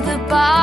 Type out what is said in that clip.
the bar.